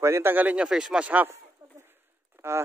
pwedeng tanggalin yung face mask half. Ah,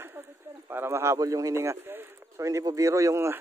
para mahabol yung hininga. So hindi po biro yung ah,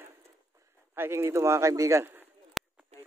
hiking dito mga kaibigan.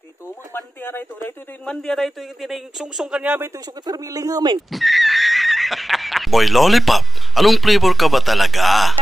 Ito mo mandi ara ito. Ito ito mandi ara ito ito yung sungsong kanya ba ito sukit permiling ngamen. Boy Lollipop, anong flavor ka ba talaga?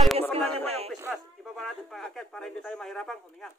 Para hindi tayo mahirapang huminga.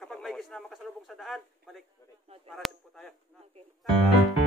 kapag may gis na makasalubong sa daan, balik. Para po tayo.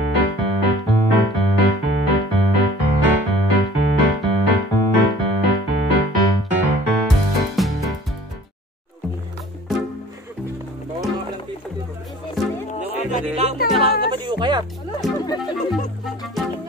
Nung aga nila mo na ka ba diyo kaya?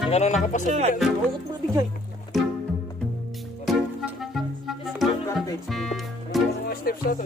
Ganun nakapasok yan. Huwag mo bigay. Mga steps na to.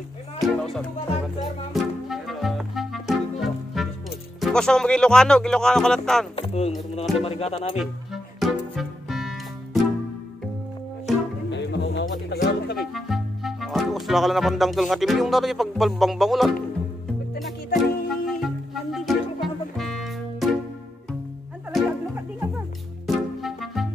Gusto mo maging Ilocano, kalatan. Oh, meron na kami marigata namin. Ay, makaungawan yung Tagalog kami. Ako, sila ka lang napandanggal nga tim yung daro yung pagbalbang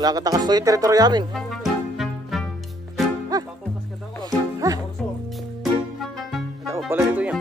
Kailangan takas to yung teritoryo namin. Ano pala dito yan?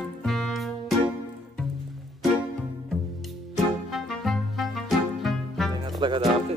Balay nga talaga dati.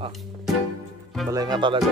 Ah, balay nga talaga.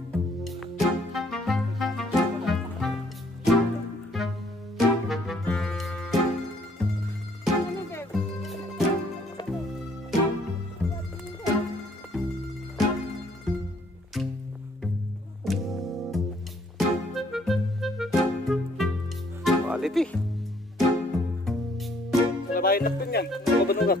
Labayin na yan. Mabanugat.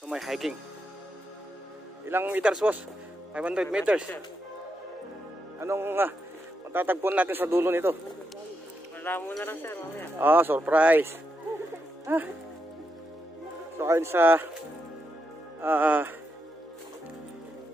So may hiking. Ilang meters boss? 500 meters. Anong uh, matatagpuan natin sa dulo nito? Wala mo na lang sir. Mamaya. Ah, surprise. Ah. So ayon sa ah,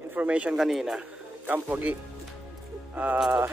information kanina, Camp Wagi ah,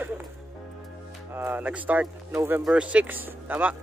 ah, nag-start November 6, tama?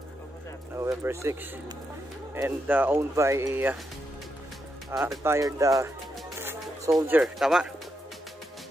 November 6. And ah, owned by a ah, retired ah, soldier, tama?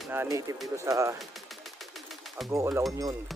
Na native dito sa Agoo, La Union.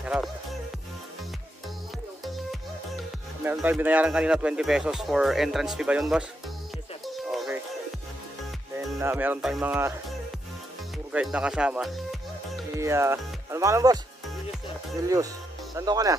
Shout out. Meron tayong binayaran kanina 20 pesos for entrance fee ba yun, boss? Okay. Then, uh, meron tayong mga tour guide na kasama. Si, uh, ano mga boss? Julius. Nandun ka na?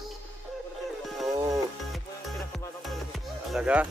Oo. Oh. Talaga?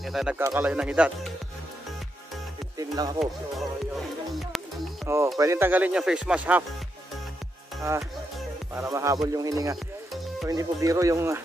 Hindi tayo nagkakalayo ng edad. 15 lang ako. Oh, pwedeng tanggalin yung face mask half. Ah, para mahabol yung hininga. So hindi po biro yung uh,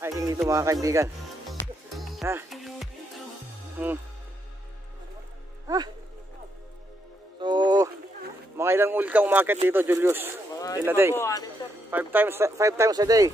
hiking dito mga kaibigan. Ha? Hmm. Mga ilang ulit kang umakit dito, Julius? In a day? Five times, five times a day?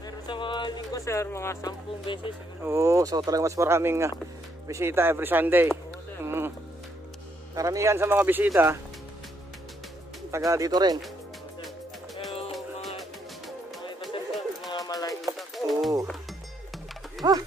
Pero sa mga linggo sir, mga 10 beses. Oo, so talagang mas maraming uh, bisita every Sunday. Hmm. Karamihan sa mga bisita, taga dito rin. Oo. Ah.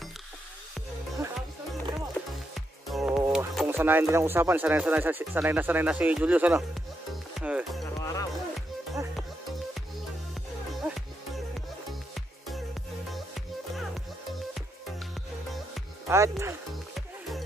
Oo, kung sanayin din ang usapan, sanay, sanay, sanay na sanay na si Julius, ano? Araw-araw. At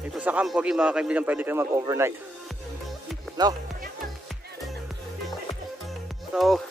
ito sa Camp Wagi, mga kaibigan, pwede kayo mag-overnight. No? So,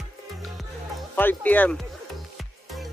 5 p.m.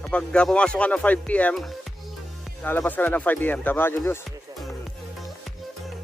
Kapag uh, pumasok ka ng 5 p.m., lalabas ka na ng 5 p.m. Tama, Julius?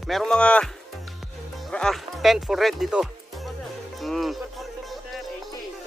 Merong mga ah, tent for rent dito. Mm,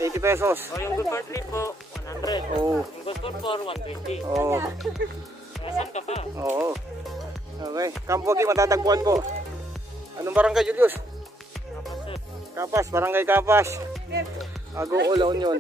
80 pesos. O yung good for trip po, 100. Oo. Yung good for 4, 120. Oo. Saan ka pa? Oo. Okay. Camp Wagi, matatagpuan po. Ano barangay Julius? Kapas, barangay Kapas. Agoo La Union.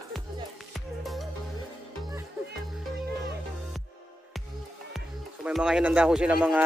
So may mga hinanda ko sila mga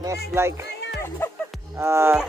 nest like ah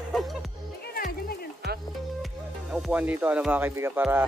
naupuan dito ano mga kaibigan para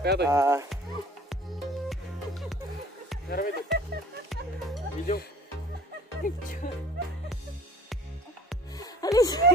Bebang. ah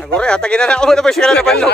Agore, hatagin na na ako na naman no.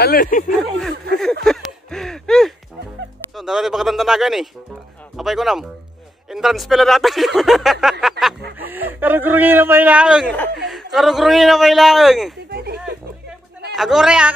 So, dati pa katandanagan eh. Kapay ko nam. Entrance pala dati. Na may laang. Na may laang. Agore, ah,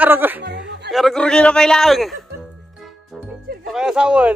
karugurungin na may laang. So, kaya sawon.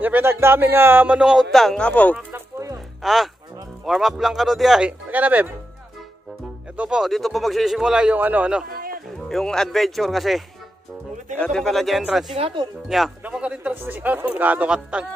Yung pinagdami nga manunga utang, apo. Ah, warm up lang kano diya eh. Kaya na, beb. Ito po, dito po magsisimula yung ano, ano, yung adventure kasi. Ito yung pala dyan entrance. Yeah. Dapat ka trans na siya. Gado katang.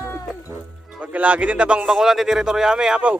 Pag lagi din tabang bangulan di teritoryo ami, apaw.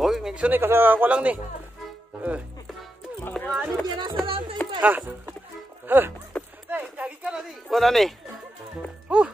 Oy, ngigsun ni kasi ako lang ni. Eh, Ano dyan nasa lang tayo ba? Ha. Wala ni. Huh.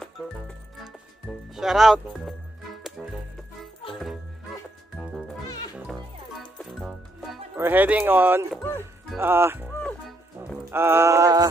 Shout out. We're heading on uh, uh,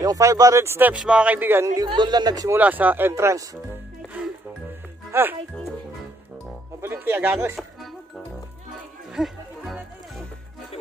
yung 500 steps mga kaibigan, doon lang nagsimula sa entrance. Ha. Mabalit ti agagos.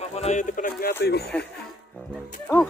Ako na yun, di pa nag-ato yung... Oh.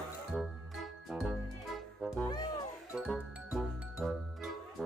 Ha.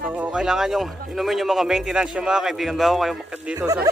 So, kailangan yung inumin yung mga maintenance yung mga kaibigan bago kayo makit dito sa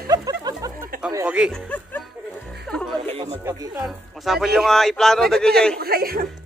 Kampagi. Masapal yung uh, iplano dagijay.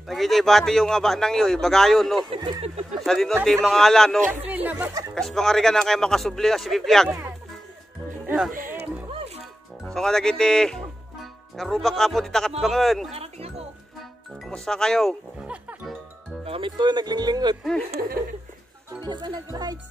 Dagijay bati yung uh, nang yo, ibagayon no. Sa dino ti mga ala no. Kas pangarigan ang kay makasubli nga si Bibiyag. Yeah. So nga dagiti karubak apo di takat bangen. Karating ako. Kumusta kayo? Kami to yung naglinglingot. Ano ba nag-rides?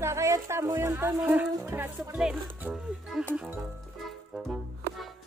Sa kaya tamo yung to nung nagsuplen.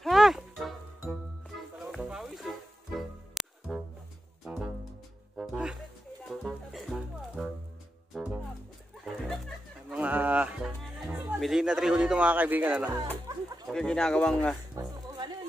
May mga Milina Triho dito mga kaibigan ano. Yung ginagawang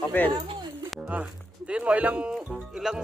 papel. Ah, tingin mo ilang ilang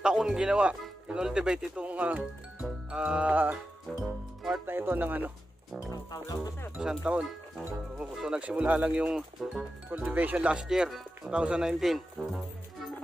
taon ginawa. Inultivate itong ah, ah, part na ito ng ano. Isang taon. So nagsimula lang yung cultivation last year, 2019.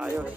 Ayos.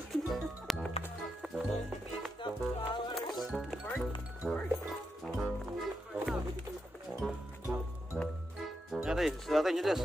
Yari, sudah tayo Julius.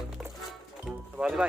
Sabali ba?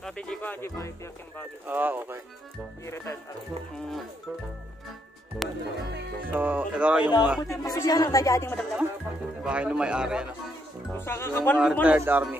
Sabi di ba, di ba ito yung bagay. Ah, okay. I-retard. Mm. So, ito lang yung uh, Kasi siya nang tayo ating madamdama. Bahay ng may-ari. Ano? Sa Yung kakaban uh, mo man. retired army.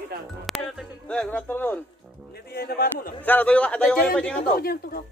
Hey, good afternoon. Na. Sir, yung, ito yung kayo pa dyan ito. Diyan tugok.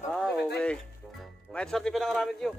Ah, okay. May pa ng ramid yun.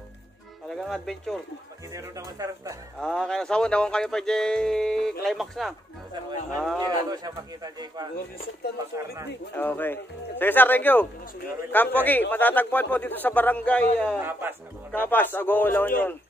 Talagang adventure. Pag-inero naman rasta. Ah, kaya sa una kung kayo pa dyan climax na. Ah, pa. okay. Sige sir, thank you. Kampogi, matatagpuan po dito sa barangay ah, Kapas, Agoo, La Union.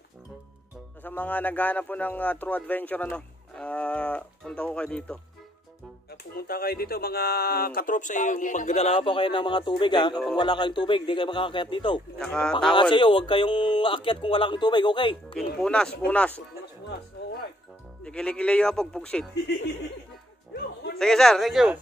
Sa mga naghahanap po ng ah, true adventure, ano, ah, punta ko kayo dito. Pumunta kayo dito mga katrops ay magdala pa kayo ng mga tubig ha. Kung wala kayong tubig, di kayo makakakit dito. Tawol. sa iyo, huwag kayong akyat kung wala kang tubig, okay? Punas, punas. Dikili-kili yung hapog, pugsit. Sige sir, thank you.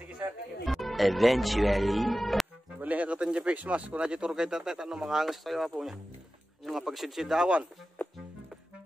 Eventually. Bali ka dyan face mask. Kung na dyan turkay tatay, tanong makangas tayo hapo niya. Yung nga pagsidsidawan.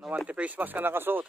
Nawan ti face mask ka nakasuot.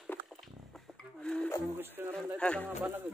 Gusto na rin ito lang banag.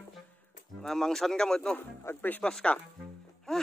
Namangsan ka mo ito. Ag face mask ka. Ha?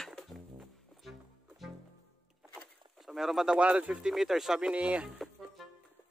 So meron pa daw 150 meters sabi ni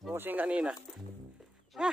bossing kanina. Ha?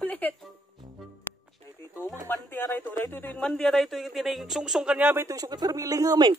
Ulit. Dahito ito, mang mandi ara ito. Dahito ito, mandi ara ito. Iti na yung sungsong kanya ba ito. Sukit permiling amin.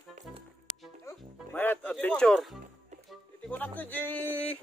Mayat, adventure. Hindi ko na ko, Jay.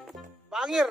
Bangir.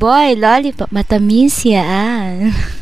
Boy, lollipop, matamis yan.